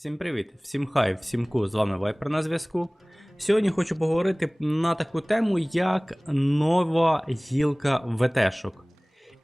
Всім привіт, всім хай, всім ку, з вами Вайпер на зв'язку. Сьогодні хочу поговорити на таку тему, як нова гілка ВТ-шок.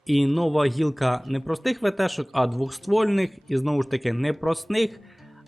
І нова гілка не простих ВТшок, а двохствольних, і знову ж таки не простих,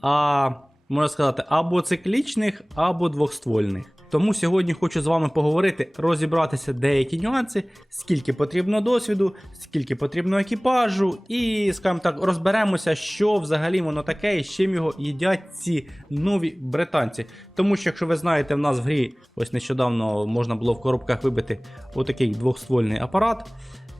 а можна сказати, або циклічних, або двохствольних. Тому сьогодні хочу з вами поговорити, розібратися деякі нюанси, скільки потрібно досвіду, скільки потрібно екіпажу, і, скажімо так, розберемося, що взагалі воно таке і з чим його їдять ці нові британці. Тому що, якщо ви знаєте, в нас в грі ось нещодавно можна було в коробках вибити отакий двохствольний апарат.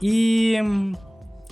І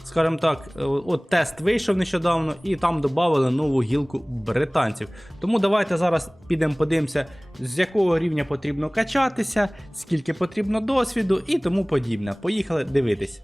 скажімо так, е, от тест вийшов нещодавно, і там додали нову гілку британців. Тому давайте зараз підемо подивимося, з якого рівня потрібно качатися, скільки потрібно досвіду і тому подібне. Поїхали дивитись.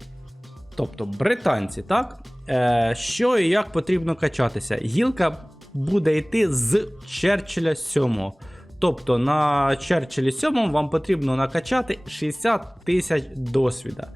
Тобто, британці, так? Е, що і як потрібно качатися? Гілка буде йти з Черчилля 7. Тобто на Черчиллі 7 вам потрібно накачати 60 тисяч досвіда.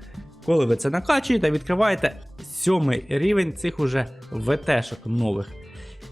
Коли ви це накачуєте, відкриваєте сьомий рівень цих уже ВТ-шок нових.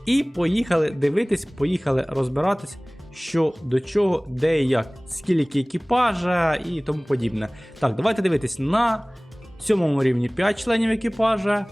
І поїхали дивитись, поїхали розбиратись, що до чого, де і як, скільки екіпажа і тому подібне. Так, давайте дивитись на сьомому рівні 5 членів екіпажа,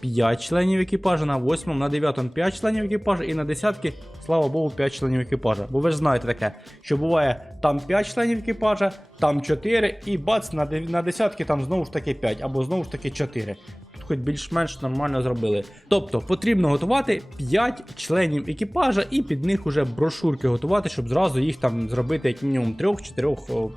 5 членів екіпажа, на 8, на 9 5 членів екіпажа і на 10, слава Богу, 5 членів екіпажа. Бо ви ж знаєте таке, що буває там 5 членів екіпажа, там 4, і бац, на, дев- 10 там знову ж таки 5, або знову ж таки 4. Тут хоч більш-менш нормально зробили. Тобто потрібно готувати 5 членів екіпажа і під них уже брошурки готувати, щоб зразу їх там зробити як мінімум 3-4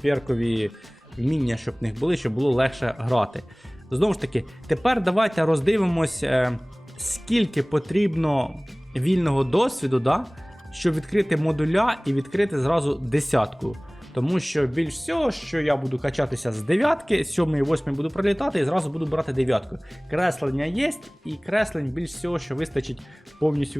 перкові вміння, щоб в них були, щоб було легше грати. Знову ж таки, тепер давайте роздивимось, е, скільки потрібно вільного досвіду, да, щоб відкрити модуля і відкрити зразу десятку. Тому що більш всього, що я буду качатися з дев'ятки, з 7 і 8 буду пролітати і зразу буду брати дев'ятку. Креслення є, і креслень більш всього, що вистачить повністю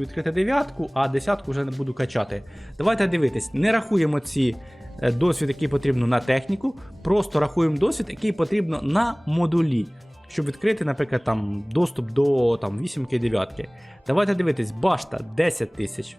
відкрити дев'ятку, а десятку вже не буду качати. Давайте дивитись, не рахуємо ці досвід, який потрібно на техніку, просто рахуємо досвід, який потрібно на модулі. Щоб відкрити, наприклад, там доступ до там, 8 і 9. Давайте дивитись, башта 10 тисяч.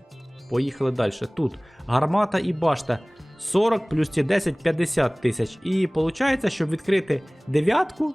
Поїхали далі. Тут гармата і башта 40 плюс ті 10 50 тисяч. І виходить, щоб відкрити дев'ятку,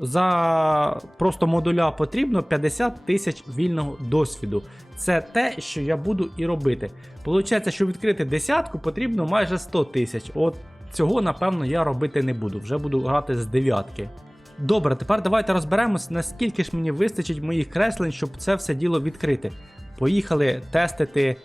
за просто модуля потрібно 50 тисяч вільного досвіду. Це те, що я буду і робити. Получається, щоб відкрити десятку, потрібно майже 100 тисяч. От цього, напевно, я робити не буду. Вже буду грати з дев'ятки. Добре, тепер давайте розберемось, наскільки ж мені вистачить моїх креслень, щоб це все діло відкрити. Поїхали тестити.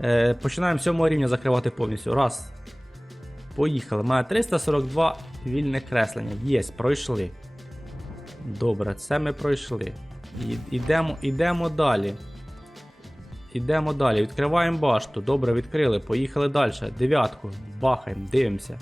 Е, починаємо з 7 рівня закривати повністю. Раз. Поїхали. Має 342 вільних креслення. Єсть, пройшли. Добре, це ми пройшли. Ідемо, ідемо далі. Ідемо далі. Відкриваємо башту. Добре, відкрили. Поїхали далі. Дев'ятку. Бахаємо, дивимося.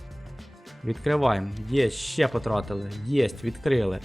Відкриваємо. Є, ще потратили. Єсть, відкрили.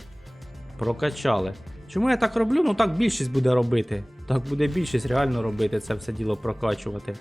Прокачали. Чому я так роблю? Ну так більшість буде робити. Так буде більшість реально робити це все діло прокачувати.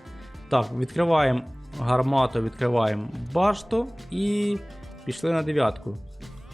Так, відкриваємо гармату, відкриваємо башту і пішли на дев'ятку.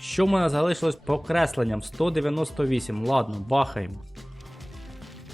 Що в мене залишилось по кресленням? 198. Ладно, бахаємо.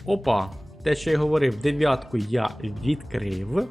Опа, те, що я говорив, дев'ятку я відкрив.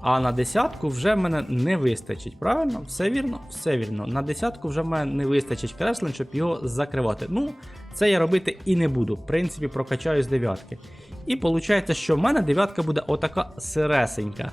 А на десятку вже в мене не вистачить. Правильно? Все вірно? Все вірно. На десятку вже в мене не вистачить креслень, щоб його закривати. Ну, це я робити і не буду. В принципі, прокачаю з дев'ятки. І виходить, що в мене дев'ятка буде отака сиресенька.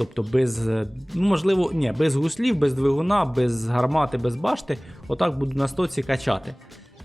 Тобто без, е, ну можливо, ні, без гуслів, без двигуна, без гармати, без башти. Отак буду на стоці качати.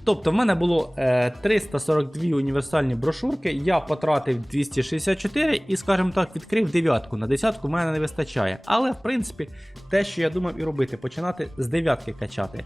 Тобто, в мене було е, 342 універсальні брошурки, я потратив 264 і, скажімо так, відкрив дев'ятку. На десятку в мене не вистачає. Але, в принципі, те, що я думав і робити, починати з дев'ятки качати.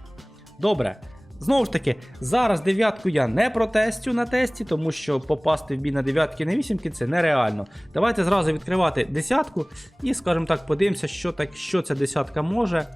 Добре. Знову ж таки, зараз дев'ятку я не протестю на тесті, тому що попасти в бій на дев'ятки на вісімки це нереально. Давайте зразу відкривати десятку і, скажімо так, подивимося, що, так, що ця десятка може.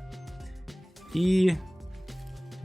І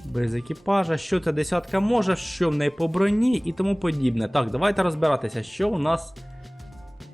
без екіпажа, що ця десятка може, що в неї по броні і тому подібне. Так, давайте розбиратися, що у нас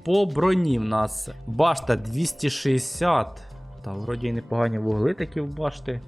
по броні. В нас башта 260. Та, вроді і непогані вугли такі в башти.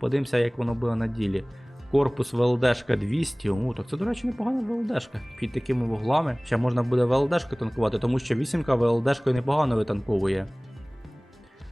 Подивимося, як воно було на ділі. Корпус ВЛДшка 200. О, так це, до речі, непогана ВЛДшка. Під такими вуглами. Ще можна буде ВЛДшку танкувати, тому що 8 ВЛДшкою непогано витанковує.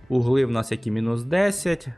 Угли в нас які мінус 10.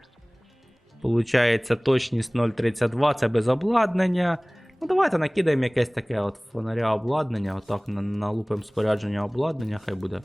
Получається точність 0,32, це без обладнання. Ну, давайте накидаємо якесь таке от фонаря обладнання, отак налупимо спорядження обладнання, хай буде.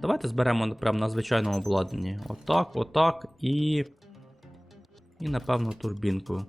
Давайте зберемо прямо на звичайному обладнанні. Отак, отак і. І напевно турбінку.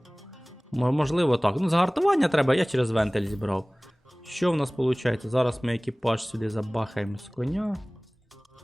Можливо, так. Ну, загартування треба, я через вентиль зібрав. Що в нас виходить? Зараз ми екіпаж сюди забахаємо з коня.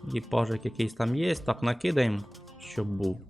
Екіпажик якийсь там є. Так, накидаємо, щоб був.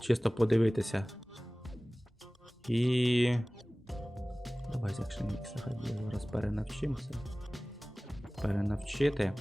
Чисто подивитися. І. Давай з Action зараз перенавчимося. Перенавчити.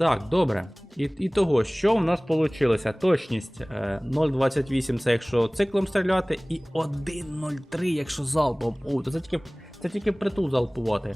Так, добре. І, і того, що в нас вийшло? Точність е, 0,28 це якщо циклом стріляти, і 1,03, якщо залпом. О, то це тільки, це тільки притул залпувати.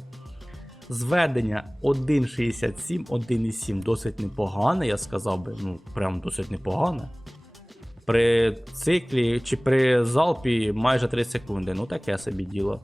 Зведення 1,67, 1,7 досить непогане, я сказав би. Ну, прям досить непогане. При циклі чи при залпі майже 3 секунди. Ну таке собі діло.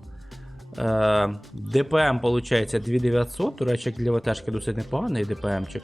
Е, ДПМ виходить 2900. До речі, для ВТшки досить непоганий ДПМчик.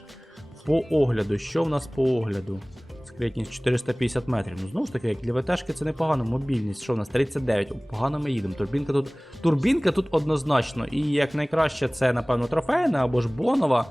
По огляду, що в нас по огляду? Скритність 450 метрів. Ну, знову ж таки, як для ВТшки це непогано. Мобільність, що в нас 39. О, Погано ми їдемо. Турбінка тут, турбінка тут однозначно. І як найкраще, це, напевно, трофейна або ж бонова.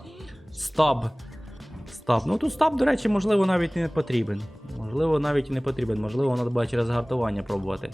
Стаб. Стаб. Ну тут стаб, до речі, можливо, навіть не потрібен. Можливо, навіть і не потрібен. Можливо, треба через гартування пробувати.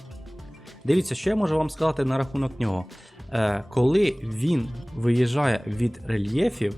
Дивіться, що я можу вам сказати на рахунок нього. Е, коли він виїжджає від рельєфів,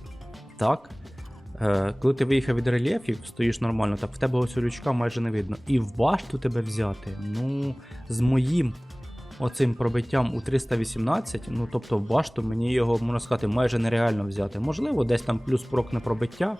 так. Е, коли ти виїхав від рельєфів, стоїш нормально, так в тебе ось лючка майже не видно. І в башту тебе взяти. Ну, з моїм оцим пробиттям у 318, ну тобто в башту мені його, можна сказати, майже нереально взяти. Можливо, десь там плюс прокне пробиття.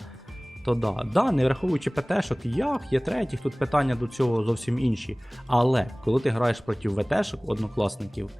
То да, да, не враховуючи ПТшок, як є третіх, тут питання до цього зовсім інші. Але коли ти граєш проти ВТшок, однокласників,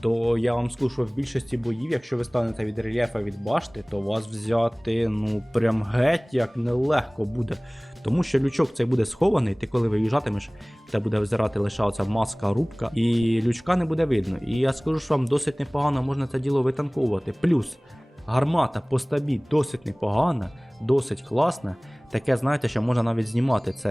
то я вам скажу, що в більшості боїв, якщо ви станете від рельєфа від башти, то вас взяти ну прям геть як нелегко буде. Тому що лючок цей буде схований, ти коли виїжджатимеш, тебе буде взирати лише оця маска, рубка, і лючка не буде видно. І я скажу, що вам досить непогано можна це діло витанковувати. Плюс гармата по стабі досить непогана, досить класне. Таке, знаєте, що можна навіть знімати це,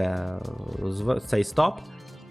е, цей стаб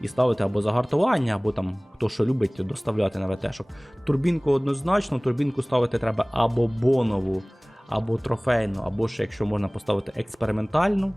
і ставити або загартування, або там хто що любить доставляти на ВТшок. Турбінку однозначно, турбінку ставити треба або бонову, або трофейну, або ще якщо можна поставити експериментальну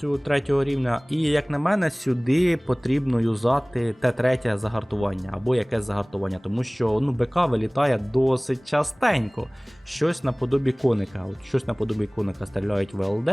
цю третього рівня. І як на мене, сюди потрібно юзати Т3 загартування або якесь загартування, тому що ну, БК вилітає досить частенько. Щось наподобі коника. От щось наподобі коника стріляють в ЛД,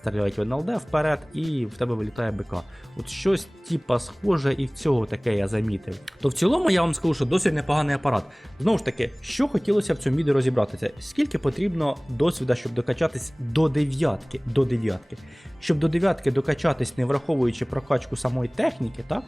стріляють в НЛД вперед, і в тебе вилітає БК. От щось типа схоже, і в цього таке я замітив. То в цілому я вам скажу, що досить непоганий апарат. Знову ж таки, що хотілося в цьому відео розібратися, скільки потрібно досвіда, щоб докачатись до дев'ятки. До дев'ятки. Щоб до дев'ятки докачатись, не враховуючи прокачку самої техніки, так?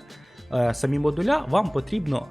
Е, самі модуля, вам потрібно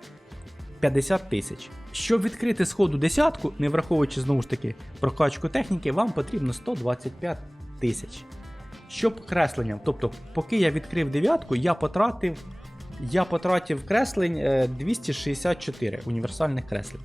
50 тисяч. Щоб відкрити сходу десятку, не враховуючи знову ж таки прокачку техніки, вам потрібно 125 тисяч. Щоб кресленням, тобто, поки я відкрив дев'ятку, я потратив, я потратив креслень е, 264 універсальних креслень.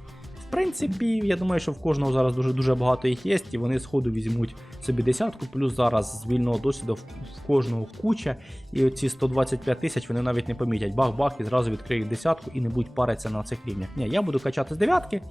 Принципі, я думаю, що в кожного зараз дуже дуже багато їх є, і вони сходу візьмуть собі десятку, плюс зараз з вільного досвіду в, в кожного куча, і оці 125 тисяч вони навіть не помітять. Бах-бах, і зразу відкриють десятку і не будуть паритися на цих рівнях. Ні, я буду качати з дев'ятки,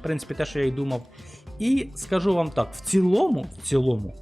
в принципі, те, що я й думав. І скажу вам так: в цілому, в цілому,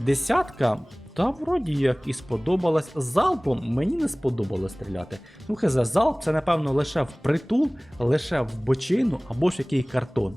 десятка. Та вроді як і сподобалась. Залпом мені не сподобалось стріляти. Ну, хз, залп це, напевно, лише в притул, лише в бочину або ж який картон.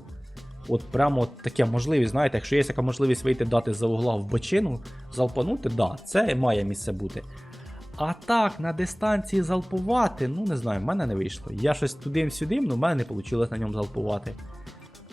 От прямо от таке можливість, знаєте, якщо є така можливість вийти дати за угла в бочину, залпанути, да, це має місце бути. А так, на дистанції залпувати, ну не знаю, в мене не вийшло. Я щось туди-сюди, ну в мене не вийшло на ньому залпувати.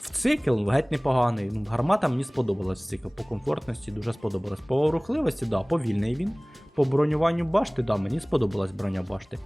В цикл геть непоганий. Ну, гармата мені сподобалась цикл. По комфортності дуже сподобалась. По рухливості, да, повільний він. По бронюванню башти, да, мені сподобалась броня башти.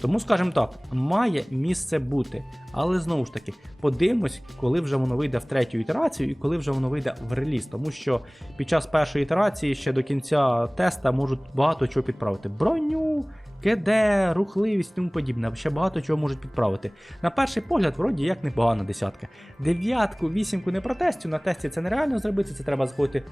Тому, скажімо так, має місце бути. Але знову ж таки, подивимось, коли вже воно вийде в третю ітерацію і коли вже воно вийде в реліз. Тому що під час першої ітерації ще до кінця теста можуть багато чого підправити. Броню, КД, рухливість тому подібне. Ще багато чого можуть підправити. На перший погляд, вроді як непогана десятка. Дев'ятку, вісімку не протестю. На тесті це нереально зробити. Це треба заходити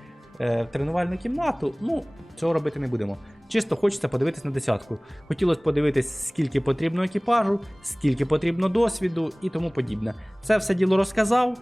е, в тренувальну кімнату. Ну, цього робити не будемо. Чисто хочеться подивитись на десятку. Хотілося подивитись, скільки потрібно екіпажу, скільки потрібно досвіду і тому подібне. Це все діло розказав.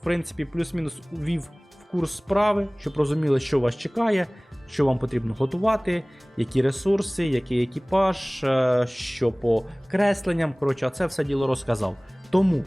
В принципі, плюс-мінус увів курс справи, щоб розуміли, що вас чекає, що вам потрібно готувати, які ресурси, який екіпаж, е, що по кресленням. Коротше, це все діло розказав. Тому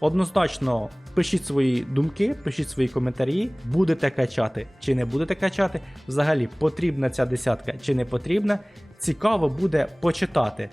однозначно пишіть свої думки, пишіть свої коментарі, будете качати чи не будете качати. Взагалі, потрібна ця десятка чи не потрібна. Цікаво буде почитати.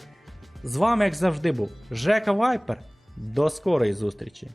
З вами, як завжди, був Жека Вайпер. До скорої зустрічі!